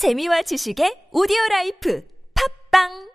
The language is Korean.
재미와 지식의 오디오 라이프. 팝빵